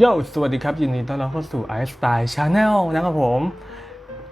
โย่สวัสดีครับ ยินดีต้อนรับเข้าสู่ i Style Channel นะครับผม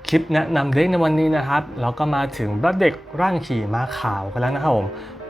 คลิปแนะนำเด็กในวันนี้นะครับ เราก็มาถึงบัดเด็กร่างขี่ม้าขาวกันแล้วนะครับผม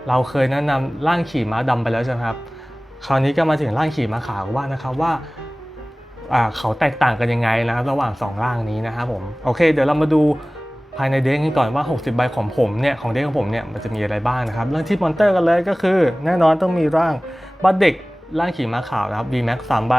เราเคยแนะนำร่างขี่ม้าดำไปแล้วใช่ไหมครับ คราวนี้ก็มาถึงร่างขี่ม้าขาวว่านะครับว่าเขาแตกต่างกันยังไงนะครับระหว่างสองร่างนี้นะครับผม โอเค เดี๋ยวเรามาดูภายในเด็กกันก่อนว่า 60 ใบของผมเนี่ยของเด็กของผมเนี่ยมันจะมีอะไรบ้างนะครับ เรื่องที่มอนเตอร์กันเลยก็คือ แน่นอนต้องมีร่างบัดเด็ก ร่างขี่ม้าขาวนะครับ V Max 3 ใบ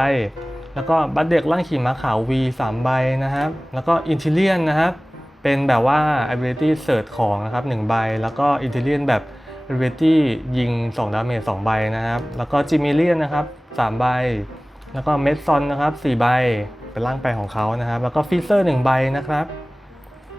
แล้วก็บัตเด็กร่างขี่ม้าขาว V 3 ใบนะครับ แล้วก็อินทิเลียนนะครับ เป็นแบบว่า ability search ของนะครับ1ใบ แล้วก็อินทิเลียนแบบ ability ยิง 2 ดาเมจ2ใบนะครับ แล้วก็จิมิเลียนนะครับ3ใบ แล้วก็เมดซอนนะครับ4ใบ เป็นร่างแปลของเขานะครับ แล้วก็ฟิเซอร์1ใบนะครับ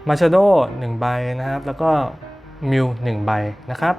มาชาโด1ใบนะครับ แล้วก็มิว1ใบนะครับ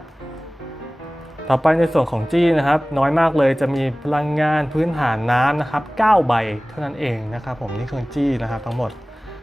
ต่อไปในส่วนของจี้นะครับน้อยมากเลยจะมีพลังงานพื้นฐานน้ำนะครับ9ใบเท่านั้นเองนะครับผมนี่คือจี้นะครับทั้งหมด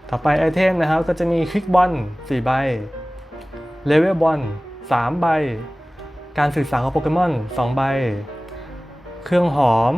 ต่อไปไอเทมนะครับก็จะมีคลิกบอล4ใบเลเวลบอล3ใบ การสื่อสารของโปเกมอน2ใบ เครื่องหอม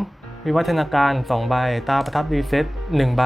วิวัฒนาการ 2 ใบ ตาประทับรีเซ็ต1ใบ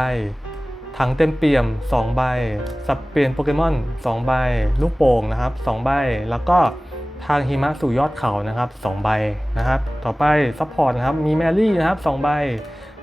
ถังเต็มเปี่ยม 2 ใบ สับเปลี่ยนโปเกมอน 2 ใบ ลูกโป่งนะครับ 2 ใบ แล้วก็ ทางหิมะสู่ยอดเขานะครับ2ใบนะครับ ต่อไปซัพพอร์ตนะครับ มีแมรี่นะครับ2ใบ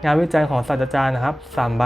งานวิจัยของศาสตราจารย์นะครับ3ใบ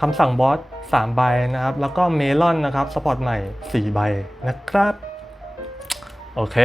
คำสั่งบอส3ใบนะครับ แล้วก็เมลอนนะครับซัพพอร์ตใหม่ 4 ใบนะครับ โอเค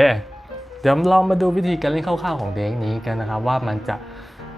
เดี๋ยวเรามาดูวิธีการเล่นคร่าวๆของเด็กนี้กันนะครับ ว่ามันจะ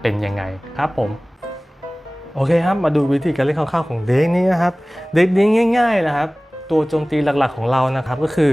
เป็นยังไงครับผมโอเคครับ มาดูวิธีการเล่นคร่าวๆของเด็กนี้นะครับ เด็กนี้ง่าย ๆ นะครับ ตัวโจมตีหลักๆของเรานะครับก็คือ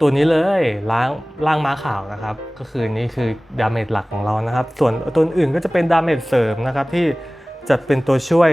ตัวนี้เลยล้างล่างม้าขาวนะครับ ก็คือนี่คือดาเมจหลักของเรานะครับ ส่วนตัวอื่นก็จะเป็นดาเมจเสริมนะครับ ที่จะเป็นตัวช่วย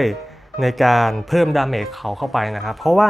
ในการเพิ่มดาเมจเขาเข้าไปนะครับ เพราะว่า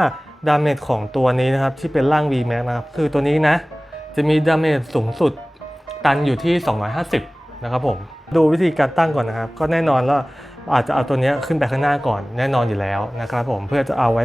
ดาเมจของตัวนี้นะครับที่เป็นร่าง V Max นะครับคือตัวนี้นะจะมีดาเมจสูงสุดตันอยู่ที่ 250 นะครับผม ดูวิธีการตั้งก่อนนะครับ ก็แน่นอนแล้วอาจจะเอาตัวนี้ขึ้นไปข้างหน้าก่อนแน่นอนอยู่แล้วนะครับผมเพื่อจะเอาไว้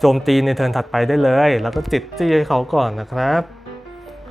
โจมตีในเทิร์นถัดไปได้เลย แล้วก็จิตจี้ให้เขาก่อนนะครับ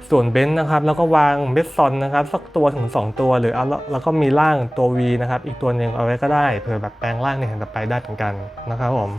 ส่วนเบนซ์นะครับ แล้วก็วางเบสซอนนะครับ สักตัวถึง 2 ตัวหรือเอาแล้วแล้วก็มีร่างตัว V นะครับอีกตัวหนึ่งเอาไว้ก็ได้เผื่อแบบแปลงร่างในเทิร์นถัดไปได้เหมือนกันนะครับผม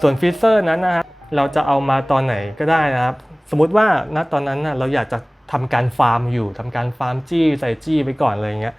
ส่วนฟิเซอร์นั้นนะครับเราจะเอามาตอนไหนก็ได้นะครับ สมมุติว่าณตอนนั้นนะเราอยากจะทำการฟาร์มอยู่ทำการฟาร์มจี้ใส่จี้ไปก่อนอะไรอย่างเงี้ย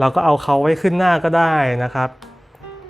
เราก็เอาเขาไว้ขึ้นหน้าก็ได้นะครับ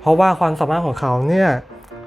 เพราะว่าความสามารถของเขาเนี่ย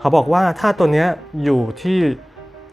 เขาบอกว่าถ้าตัวนี้อยู่ที่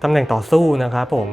ตำแหน่งต่อสู้นะครับผม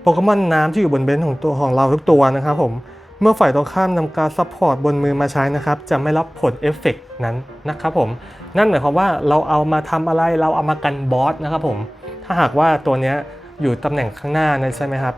โปเกมอนน้ำที่อยู่บนเบนซ์ของตัวของเราทุกตัวนะครับผมเมื่อฝ่ายตรงข้ามนำการซัพพอร์ตบนมือมาใช้นะครับ จะไม่รับผลเอฟเฟกต์นั้นนะครับผม นั่นหมายความว่าเราเอามาทำอะไรเราเอามากันบอสนะครับผม ถ้าหากว่าตัวนี้อยู่ตำแหน่งข้างหน้านะใช่ไหมครับ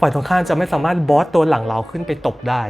ฝ่ายตรงข้ามจะไม่สามารถบอสตัวหลังเราขึ้นไปตบได้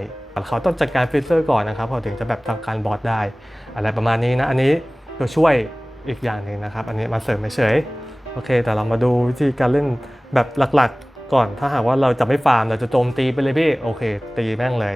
เขาต้องจัดการฟิเซอร์ก่อนนะครับเขาถึงจะแบบทำการบอสได้ อะไรประมาณนี้นะ อันนี้ตัวช่วย อีกอย่างหนึ่งนะครับ อันนี้มาเสริมเฉยโอเค แต่เรามาดูวิธีการเล่นแบบหลักๆ ก่อน ถ้าหากว่าเราจะไม่ฟาร์มเราจะโจมตีไปเลยพี่ โอเค ตีแม่งเลย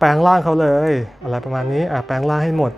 แปลงร่างเขาเลย อะไรประมาณนี้ อะแปลงร่างให้หมด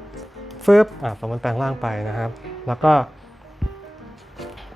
ฟึบอะสมมติแปลงร่างไปนะครับ แล้วก็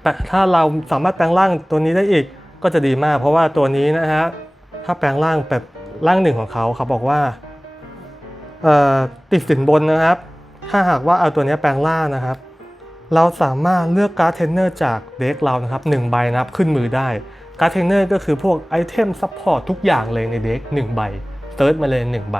แปะถ้าเราสามารถแปลงร่างตัวนี้ได้อีกก็จะดีมาก เพราะว่าตัวนี้นะฮะ ถ้าแปลงร่างแบบร่างหนึ่งของเขาเขาบอกว่าติดสินบนนะครับ ถ้าหากว่าเอาตัวนี้แปลงร่างนะครับ เราสามารถเลือกการ์ดเทนเนอร์จากเด็กเรานะครับหนึ่งใบนะครับขึ้นมือได้ การ์ดเทนเนอร์ก็คือพวกไอเทมซัพพอร์ตทุกอย่างเลยในเด็กหนึ่งใบเซิร์ชมาเลยหนึ่งใบ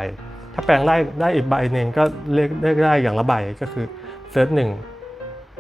ถ้าแปลงได้ได้อีกใบหนึ่งก็เลือกเลือกได้อย่างละใบก็คือเซิร์ชหนึ่ง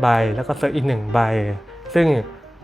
ใบแล้วก็เซิร์ชอีกหนึ่งใบ ซึ่ง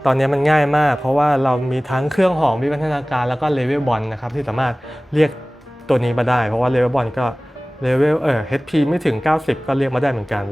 ตอนนี้มันง่ายมาก เพราะว่าเรามีทั้งเครื่องหอมวิวัฒนาการแล้วก็เลเวลบอลนะครับที่สามารถเรียกตัวนี้มาได้ เพราะว่าเลเวลบอลก็เลเวลเออ HP ไม่ถึง 90 ก็เรียกมาได้เหมือนกัน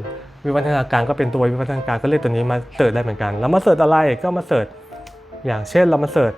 วิวัฒนาการก็เป็นตัววิวัฒนาการก็เรียกตัวนี้มาเสิร์ชได้เหมือนกัน แล้วมาเสิร์ชอะไรก็มาเสิร์ชอย่างเช่นเรามาเสิร์ช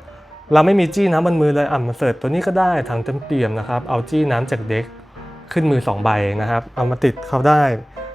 เราไม่มีจี้น้ำบนมือเลยอะมาเสิร์ชตัวนี้ก็ได้ถังเต็มเปี่ยมนะครับเอาจี้น้ำจากเด็กขึ้นมือ 2 ใบนะครับ เอามาติดเขาได้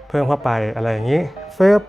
เพิ่มเข้าไปอะไรอย่างนี้เฟิบ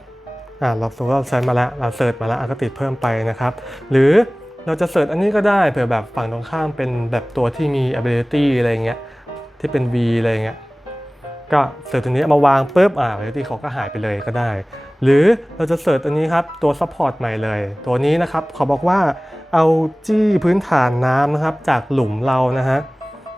อ่าเราสมมติเราใช้มาแล้วเราเสิร์ชมาแล้วอะก็ติดเพิ่มไปนะครับ หรือเราจะเสิร์ชอันนี้ก็ได้เผื่อแบบฝั่งตรงข้ามเป็นแบบตัวที่มี ability อะไรเงี้ยที่เป็น V อะไรเงี้ย ก็เสิร์ชตัวนี้มาวางปุ๊บอ่า ability เขาก็หายไปเลยก็ได้ หรือเราจะเสิร์ชตัวนี้ครับตัว support ใหม่เลย ตัวนี้นะครับเขาบอกว่าเอาจี้พื้นฐานน้ำนะครับจากหลุมเรานะฮะ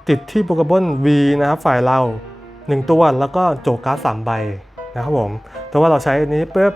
ติดที่โปเกมอน V นะครับฝ่ายเรา 1 ตัวแล้วก็โจกกาสามใบนะครับผมแต่ว่าเราใช้อันนี้ปุ๊บ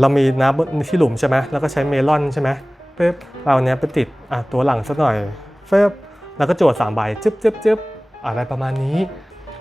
เรามีน้ำที่หลุมใช่ไหมแล้วก็ใช้เมลอนใช่ไหมปุ๊บเราเนี้ยไปติดอะตัวหลังสักหน่อยเฟิบแล้วก็โจทย์สามใบจึ๊บจึ๊บจึ๊บอะไรประมาณนี้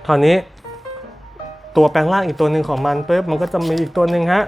คราวนี้ ตัวแปลงร่างอีกตัวหนึ่งของมันปุ๊บมันก็จะมีอีกตัวหนึ่งฮะ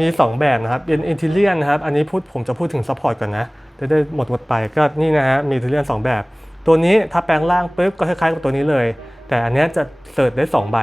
มี 2 แบบนะครับเป็นอินทิเลียนนะครับ อันนี้พูดผมจะพูดถึงซัพพอร์ตก่อนนะจะได้หมดหมดไปก็นี่นะฮะมีอินทิเลียน2แบบ ตัวนี้ถ้าแปลงร่างปุ๊บก็คล้ายๆกับตัวนี้เลย แต่อันนี้จะเสิร์ชได้ 2 ใบ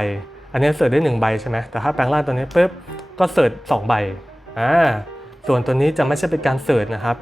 อันนี้เสิร์ชได้ 1 ใบใช่ไหมแต่ถ้าแปลงร่างตัวนี้ปุ๊บก็เสิร์ช2ใบอ่าส่วนตัวนี้จะไม่ใช่เป็นการเสิร์ชนะครับ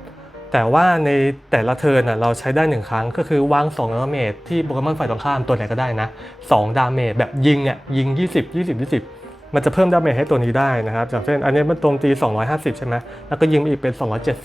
แต่ว่าในแต่ละเทิร์นเราใช้ได้ 1 ครั้งก็คือวาง2ดาเมจที่โปเกมอนฝ่ายตรงข้ามตัวไหนก็ได้นะ2ดาเมจแบบยิงอะยิง 20 20 20 มันจะเพิ่มดาเมจให้ตัวนี้ได้นะครับอย่างเช่นอันนี้มันโจมตี 250 ใช่ไหมแล้วก็ยิงอีกเป็น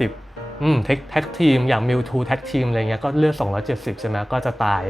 270อืมแท็กแท็กทีมอย่างมิวทูแท็กทีมอะไรเงี้ยก็เลือด270 ใช่ไหมก็จะตาย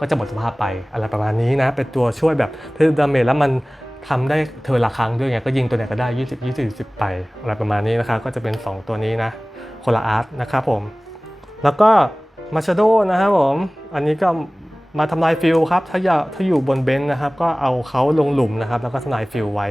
ก็จะหมดสภาพไปอะไรประมาณนี้นะ เป็นตัวช่วยแบบเพิ่มดาเมจแล้วมัน ทำได้เทอร์ละครั้งด้วยไงก็ยิงตัวไหนก็ได้ 20 20 10ไปอะไรประมาณนี้นะครับก็จะเป็น 2 ตัวนี้นะคนละอาร์ตนะครับผม แล้วก็มาชาโดนะครับผม อันนี้ก็มาทำลายฟิลครับถ้าอยากถ้าอยู่บนเบนซ์นะครับก็เอาเขาลงหลุมนะครับแล้วก็ทำลายฟิลไว้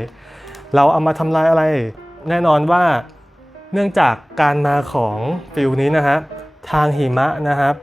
เราเอามาทำลายอะไรแน่นอนว่าเนื่องจากการมาของฟิลนี้นะฮะทางหิมะนะครับ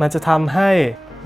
มันจะทำให้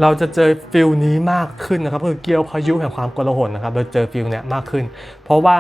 เราจะเจอฟิลนี้มากขึ้นนะครับคือเกี่ยวพายุแห่งความกลาหนนะครับ เราเจอฟิลเนี้ยมากขึ้น เพราะว่า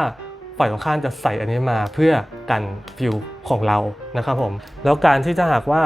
ฝ่ายตรงข้ามจะใส่อันนี้มาเพื่อกันฟิลของเรานะครับผม แล้วการที่จะหากว่า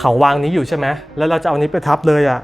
เขาวางนี้อยู่ใช่ไหมแล้วเราจะเอานี้ไปทับเลยอะ่ะ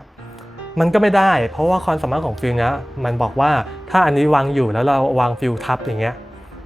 มันก็ไม่ได้ เพราะว่าความสามารถของฟิลเนี้ยมันบอกว่าถ้าอันนี้วางอยู่แล้วเราวางฟิลทับอย่างเงี้ย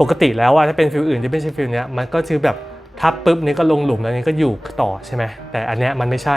ปกติแล้วว่าถ้าเป็นฟิลอื่นที่ไม่ใช่ฟิลเนี้ยมันก็คือแบบ ทับปุ๊บนี้ก็ลงหลุมแล้วนี้ก็อยู่ต่อใช่ไหมแต่อันเนี้ยมันไม่ใช่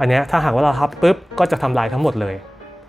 อันเนี้ยถ้าหากว่าเราทับปุ๊บก็จะทำลายทั้งหมดเลย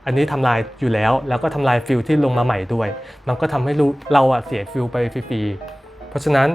อันนี้ทำลายอยู่แล้วแล้วก็ทำลายฟิลที่ลงมาใหม่ด้วย มันก็ทำให้เราอะเสียฟิลไปฟรีๆเพราะฉะนั้น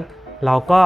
เราก็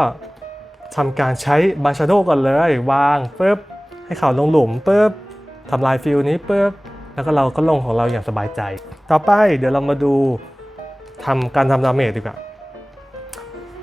ทำการใช้บาชาโดก่อนเลย วางปุ๊บให้เขาลงหลุมปุ๊บทำลายฟิลนี้ปุ๊บแล้วก็เราก็ลงของเราอย่างสบายใจ ต่อไปเดี๋ยวเรามาดูทำการทำดาเมจดีกว่า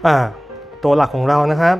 อ่า ตัวหลักของเรานะครับ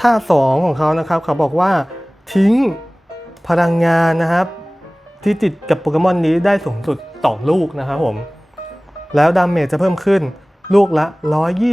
ท่าสองของเขานะครับ เขาบอกว่าทิ้งพลังงานนะครับ ที่ติดกับโปเกมอนนี้ได้สูงสุด2ลูกนะครับผม แล้วดาเมจจะเพิ่มขึ้นลูกละ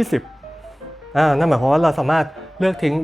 120อ่านั่นหมายความว่าเราสามารถเลือกทิ้ง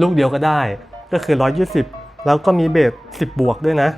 ลูกเดียวก็ได้ ก็คือ 120 แล้วก็มีเบส10 บวกด้วยนะ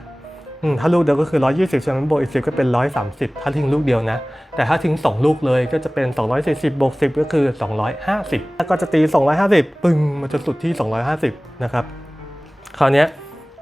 ถ้าลูกเดียวก็คือ 120ใช่ไหมบวกอีก10ก็เป็น 130 ถ้าทิ้งลูกเดียวนะ แต่ถ้าทิ้ง 2 ลูกเลยก็จะเป็น 240บวก10 ก็คือ 250 แล้วก็จะตี 250 ปึ้งมันจะสุดที่ 250 นะครับคราวนี้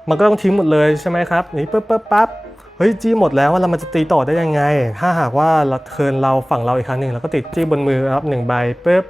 มันก็ต้องทิ้งหมดเลยใช่ไหมครับนี่ปุ๊บปุ๊บปั๊บเฮ้ยจี้หมดแล้วว่าเรามันจะตีต่อได้ยังไง ถ้าหากว่าเราเทิร์นเราฝั่งเราอีกครั้งหนึ่งเราก็ติดจี้บนมือครับหนึ่งใบปุ๊บ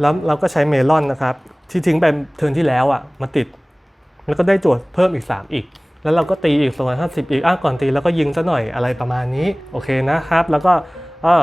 แล้วเราก็ใช้เมลอนนะครับที่ทิ้งไปเทิร์นที่แล้วอะมาติด แล้วก็ได้โจทย์เพิ่มอีก 3 อีก แล้วเราก็ตีอีก250อีกอ้าก่อนตีแล้วก็ยิงซะหน่อยอะไรประมาณนี้โอเคนะครับ แล้วก็เออ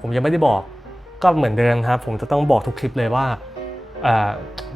ผมยังไม่ได้บอกก็เหมือนเดิมครับ ผมจะต้องบอกทุกคลิปเลยว่า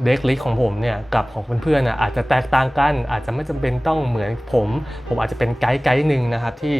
เด็กลิสของผมเนี่ยกับของเพื่อนๆนะอาจจะแตกต่างกัน อาจจะไม่จำเป็นต้องเหมือนผม ผมอาจจะเป็นไกด์ไกด์หนึ่งนะครับที่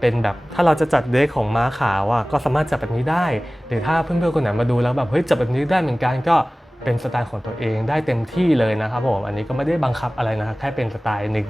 เป็นแบบถ้าเราจะจัดเด็กของม้าขาวอะก็สามารถจัดแบบนี้ได้หรือถ้าเพื่อนๆคนไหนมาดูแล้วแบบเฮ้ยจัดแบบนี้ได้เหมือนกันก็ เป็นสไตล์ของตัวเองได้เต็มที่เลยนะครับผมอันนี้ก็ไม่ได้บังคับอะไรนะแค่เป็นสไตล์หนึ่ง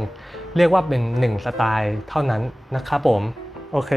เรียกว่าเป็นหนึ่งสไตล์เท่านั้นนะครับผมโอเค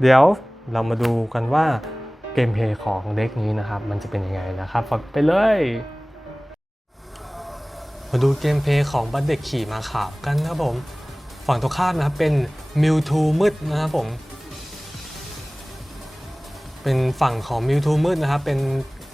เดี๋ยวเรามาดูกันว่าเกมเพลย์ของเด็กนี้นะครับ มันจะเป็นยังไงนะครับฟังไปเลย มาดูเกมเพลย์ของบัตเด็กขี่มาขาวกันนะครับผม ฝั่งตรงข้ามนะครับเป็นมิวทูมืดนะครับผม เป็นฝั่งของมิวทูมืดนะครับ เป็น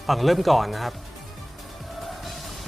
ฝั่งเริ่มก่อนนะครับ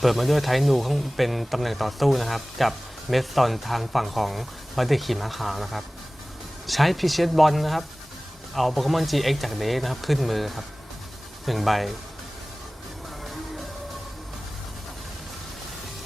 เปิดมาด้วยไทนูข้างเป็นตำแหน่งต่อสู้นะครับ กับเมสซอนทางฝั่งของบัตเด็กขี่มาขาวนะครับ ใช้พิเชตบอลนะครับ เอาโปเกมอน GX จากเดนะครับ ขึ้นมือครับหนึ่งใบ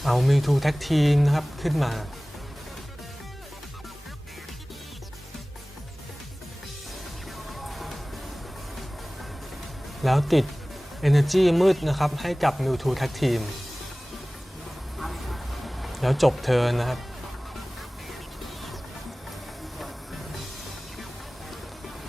เอามิวทูแท็กทีมนะครับขึ้นมาแล้วติด Energy มืดนะครับ ให้กับ Mewtwo Tag Team แล้วจบเทิร์นนะครับ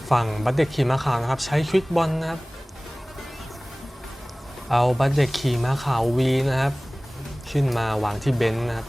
ฝั่งบัตเด็กขี่ม้าขาวนะครับ ใช้ควิกบอลนะครับ เอาบัตเด็กขี่ม้าขาว V นะครับ ขึ้นมาวางที่เบนซ์นะครับ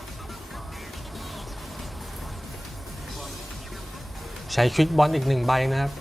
ใใช้ควิกบอลอีกหนึ่งใบนะครับ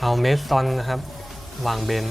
เอาเมสซอนนะครับ วางเบน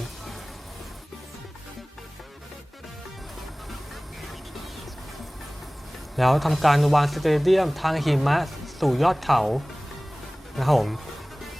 แล้วทำการวางสเตเดียมทางหิมะสู่ยอดเขานะครับผม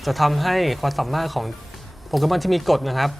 จะทำให้ความสามารถของโปเกมอนที่มีกฎนะครับ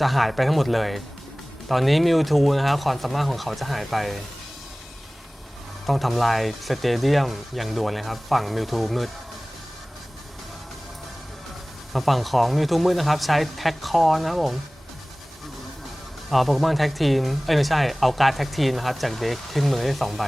จะหายไปทั้งหมดเลย ตอนนี้มิวทูนะครับความสามารถของเขาจะหายไป ต้องทำลายสเตเดียมอย่างด่วนเลยครับ ฝั่งมิวทูมืด มาฝั่งของมิวทูมืดนะครับ ใช้แท็กคอร์นะครับผมเอโปเกมอนแท็กทีม เอ้ยไม่ใช่ เอาการ์ดแท็กทีมนะครับ จากเด็กขึ้นมือได้ 2 ใบ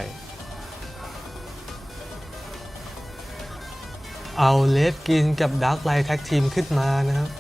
เอาเลดกินกับดาร์กไลท์แท็กทีมขึ้นมานะครับ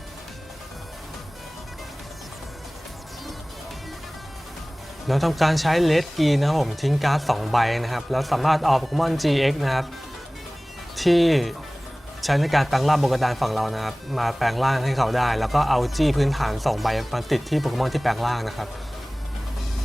แล้วทำการใช้เลดกีนะครับผมทิ้งการ์ด2ใบนะครับ แล้วสามารถเอาโปเกมอน GX นะครับ ที่ ใช้ในการแปลงร่างโบกดานฝั่งเรานะครับมาแปลงร่างให้เขาได้ แล้วก็เอาจี้พื้นฐาน 2 ใบมาติดที่โปเกมอนที่แปลงร่างนะครับ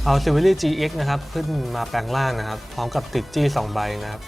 เอาซิวิลี่ GX นะครับขึ้นมาแปลงร่างนะครับ พร้อมกับติดจี้ 2 ใบนะครับ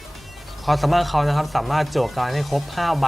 ความสามารถเขานะครับสามารถโจกการให้ครบ 5 ใบ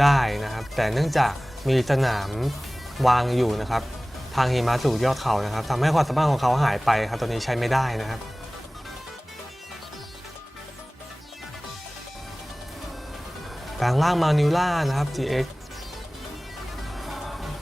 ได้นะครับ แต่เนื่องจากมีสนามวางอยู่นะครับ ทางหิมะสู่ยอดเขานะครับทำให้ความสามารถของเขาหายไปครับตัวนี้ใช้ไม่ได้นะครับ แปลงร่างมานิวล่านะครับ GX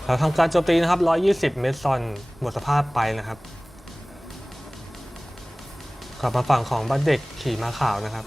เราทำการโจมตีนะครับ 120 เมตรซอนหมดสภาพไปนะครับ กลับมาฝั่งของบัตเด็กขี่มาขาวนะครับ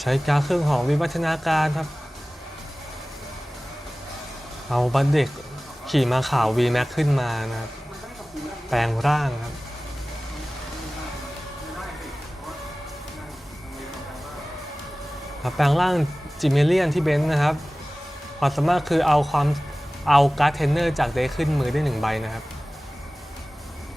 ใช้การเครื่องของวิวัฒนาการครับ เอาบัตเด็กขี่มาขาว V Max ขึ้นมานะครับ แปลงร่างครับ แปลงร่างจิเมเลียนที่เบนซ์นะครับความสามารถคือเอาความเอาการ์ดเทนเนอร์จากเดขึ้นมือได้หนึ่งใบนะครับ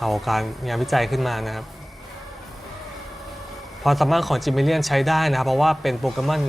เอาการงานวิจัยขึ้นมานะครับความสามารถของจิมเมเลียนใช้ได้นะครับ เพราะว่าเป็นโปเกมอน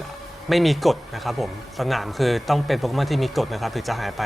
ไม่มีกฎนะครับผมสนามคือต้องเป็นโปเกมอนที่มีกฎนะครับถึงจะหายไป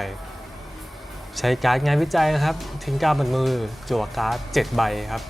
ใช้การ์ดงานวิจัยนะครับทิ้งการ์ดบนมือจั่วการ์ด7ใบครับ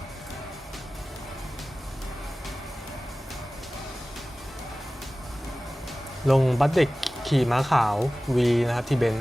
ลงบัตเด็กขี่ม้าขาว V นะครับที่เบน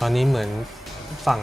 ตอนนี้เหมือนฝั่ง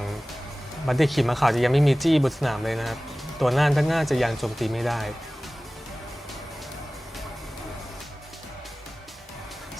บัตเด็กขี่ม้าขาวจะยังไม่มีจี้บนสนามเลยนะครับ ตัวหน้าด้านหน้าจะยังโจมตีไม่ได้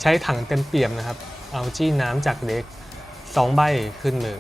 ใช้ถังเต็มเปี่ยมนะครับ เอาจี้น้ำจากเด็ก2ใบขึ้นมือ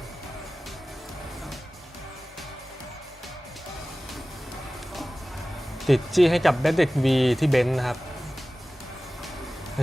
ติดจี้ให้กับเบดเด็ก V ที่เบนนะครับ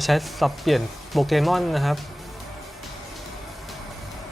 ใช้สับเปลี่ยนโปเกมอนนะครับ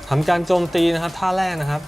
ทำการโจมตีนะครับท่าแรกนะครับ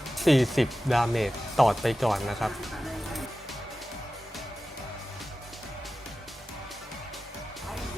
40 ดาเมจตอดไปก่อนนะครับ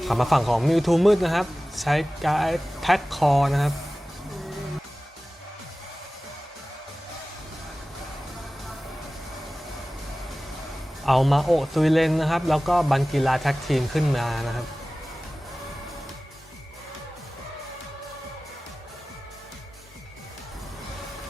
กลับมาฝั่งของมิวทูมืดนะครับ ใช้การแท็กคอนะครับ เอามาโอซุยเลนนะครับ แล้วก็บันกีลาแท็กทีมขึ้นมานะครับ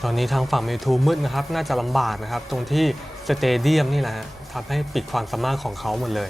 ตอนนี้ทางฝั่งเมทูมืดนะครับ น่าจะลำบากนะครับ ตรงที่สเตเดียมนี่แหละทำให้ปิดความสามารถของเขาหมดเลย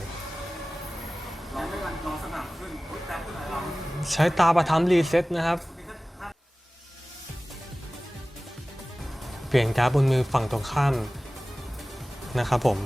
ใช้ตาประทับรีเซ็ตนะครับ เปลี่ยนการ์ดบนมือฝั่งตรงข้ามนะครับผม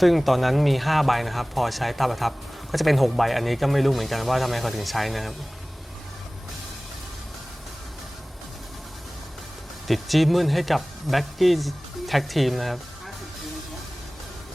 ซึ่งตอนนั้นมี 5 ใบนะครับ พอใช้ตาประทับก็จะเป็น 6 ใบ อันนี้ก็ไม่รู้เหมือนกันว่าทำไมเขาถึงใช้นะครับ ติดจี้มืนให้กับแบ็กกี้แท็กทีมนะครับ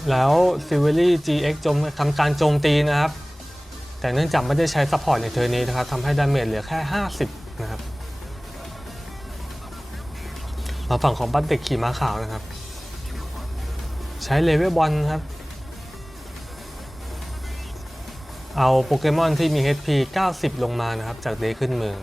แล้วซิเวิลี่ GX จมทำการโจมตีนะครับ แต่เนื่องจากไม่ได้ใช้ซัพพอร์ตในเทอร์นี้นะครับทำให้ดาเมจเหลือแค่ 50 นะครับ มาฝั่งของบัตเด็กขี่ม้าขาวนะครับ ใช้เลเวลบอลครับ เอาโปเกมอนที่มี HP 90 ลงมานะครับ จากเดย์ขึ้นเมือง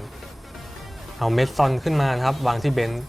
เอาเมดซอนขึ้นมานะครับ วางที่เบนซ์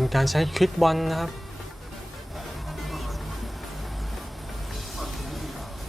ทำการใช้ควิกบอลนะครับ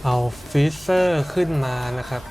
เอาฟีเซอร์ขึ้นมานะครับ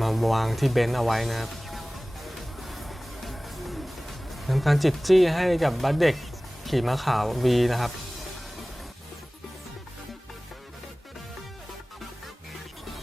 มาวางที่เบนซ์เอาไว้นะครับทำการจิตจี้ให้กับบัสเด็กขี่ม้าขาว V นะครับ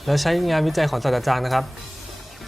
แล้วใช้งานวิจัยของศาสตราจารย์นะครับ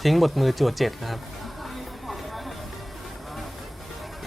ทิ้งบทมือจวดเจ็ดนะครับ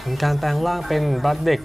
ทำการแปลงร่างเป็นบัสเด็ก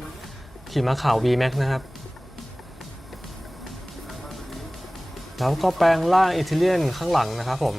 ขี่ม้าขาว V Max นะครับ แล้วก็แปลงร่างอิตาเลียนข้างหลังนะครับผม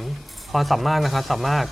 ความสามารถนะครับสามารถ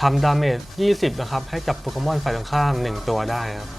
ทำดาเมจ 20 นะครับ ให้กับโปเกมอนฝ่ายตรงข้าม 1 ตัวได้ครับ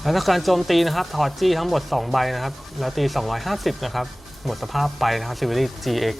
แล้วถ้าการโจมตีนะครับ ถอดจี้ทั้งหมด 2 ใบนะครับ แล้วตี 250 นะครับ หมดสภาพไปนะครับซิวิลี่ GX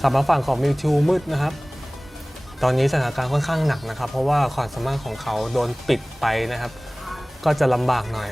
กลับมาฝั่งของมิวทูมืดนะครับ ตอนนี้สถานการณ์ค่อนข้างหนักนะครับ เพราะว่าความสามารถของเขาโดนปิดไปนะครับ ก็จะลำบากหน่อย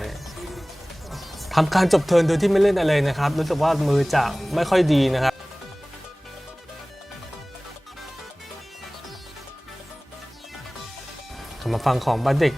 ทำการจบเทิร์นโดยที่ไม่เล่นอะไรนะครับ รู้สึกว่ามือจะไม่ค่อยดีนะครับกลับมาฟังของบัตเด็ก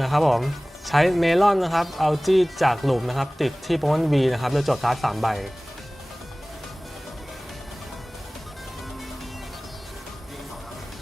นะครับผมใช้เมลอนนะครับเอาจี้จากหลุมนะครับ ติดที่โปเกมอนวีนะครับแล้วจดการ์ดสามใบ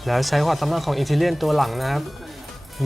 แล้วใช้ความสามารถของอินเทเลียนตัวหลังนะครับ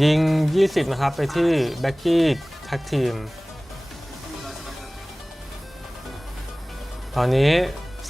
ยิง 20 นะครับ ไปที่แบ็กกี้แท็กทีม ตอนนี้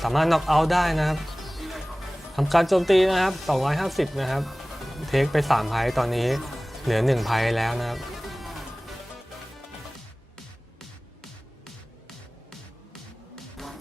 สามารถน็อกเอาท์ได้นะครับทำการโจมตีนะครับ 250 นะครับ เทคไป 3 ไพ่ตอนนี้เหลือ 1 ไพ่แล้วนะครับ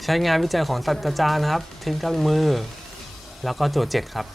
ใช้งานวิจัยของศาสตราจารย์นะครับ ทิ้งกับมือ แล้วก็โจทย์7ครับ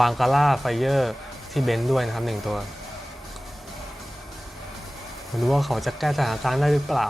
วางกาล่าไฟเยอร์ที่เบนซ์ด้วยนะครับ1ตัวไม่รู้ว่าเขาจะแก้สถานการณ์ได้หรือเปล่า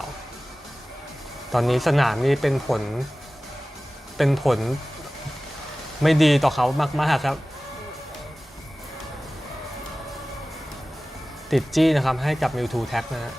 ตอนนี้สนามนี่เป็นผล เป็นผลไม่ดีต่อเขามากๆครับ ติดจี้นะครับให้กับมิวทูแท็กนะฮะ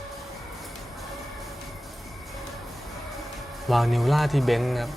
วางนิวล่าที่เบนซ์นะครับ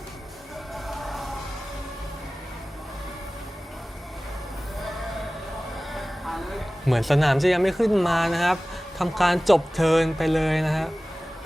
เหมือนสนามจะยังไม่ขึ้นมานะครับทำการจบเทินไปเลยนะครับ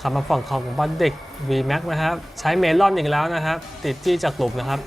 ขับมาฝั่งของบัตเด็ก VMAX นะครับ ใช้เมลอนอีกแล้วนะครับ ติดจี้จากหลุมนะครับ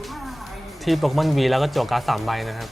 ที่โปเกมอน V แล้วก็จั่วการ์ดสามใบนะครับ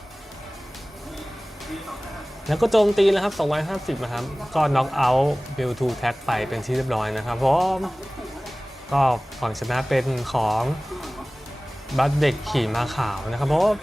แล้วก็โจมตีนะครับ 250 นะครับ ก็น็อกเอาท์บิลทูแท็กไปเป็นที่เรียบร้อยนะครับผมก็ฝั่งชนะเป็นของบัตเด็กขี่มาขาวนะครับผม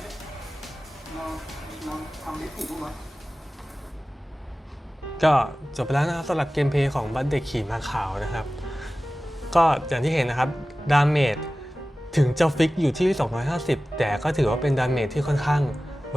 ก็จบไปแล้วนะครับสำหรับเกมเพลย์ของบัตเด็กขี่ม้าขาวนะครับ ก็อย่างที่เห็นนะครับดาเมจถึงจะฟิกอยู่ที่ 250 แต่ก็ถือว่าเป็นดาเมจที่ค่อนข้าง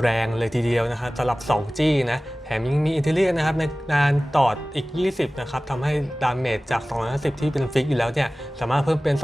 แรงเลยทีเดียวนะครับสำหรับ 2G นะแถมยังมีอินเทเลียนนะครับในการตอดอีก 20 นะครับทำให้ดาเมจจาก 250 ที่เป็นฟิกอยู่แล้วเนี่ย สามารถเพิ่มเป็น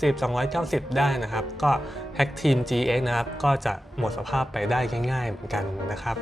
270 290 ได้นะครับ ก็แฮกทีม GX นะครับ ก็จะหมดสภาพไปได้ง่ายๆเหมือนกันนะครับ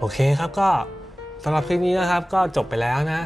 โอเคครับก็สำหรับคลิปนี้นะครับก็จบไปแล้วนะ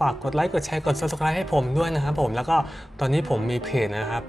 ฝากกดไลค์กดแชร์กด subscribe ให้ผมด้วยนะครับผมแล้วก็ตอนนี้ผมมีเพจนะครับ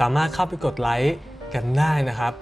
สามารถเข้าไปกดไลค์กันได้นะครับ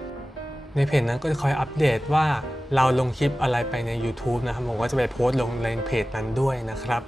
ในเพจนั้นก็จะคอยอัปเดตว่าเราลงคลิปอะไรไปใน YouTube นะครับ ผมก็จะไปโพสต์ลงในเพจนั้นด้วยนะครับ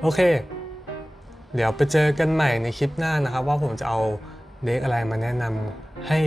โอเค เดี๋ยวไปเจอกันใหม่ในคลิปหน้านะครับ ว่าผมจะเอาเด็กอะไรมาแนะนำให้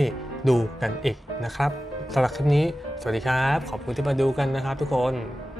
ดูกันอีกนะครับสำหรับคลิปนี้ สวัสดีครับ ขอบคุณที่มาดูกันนะครับทุกคน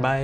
บาย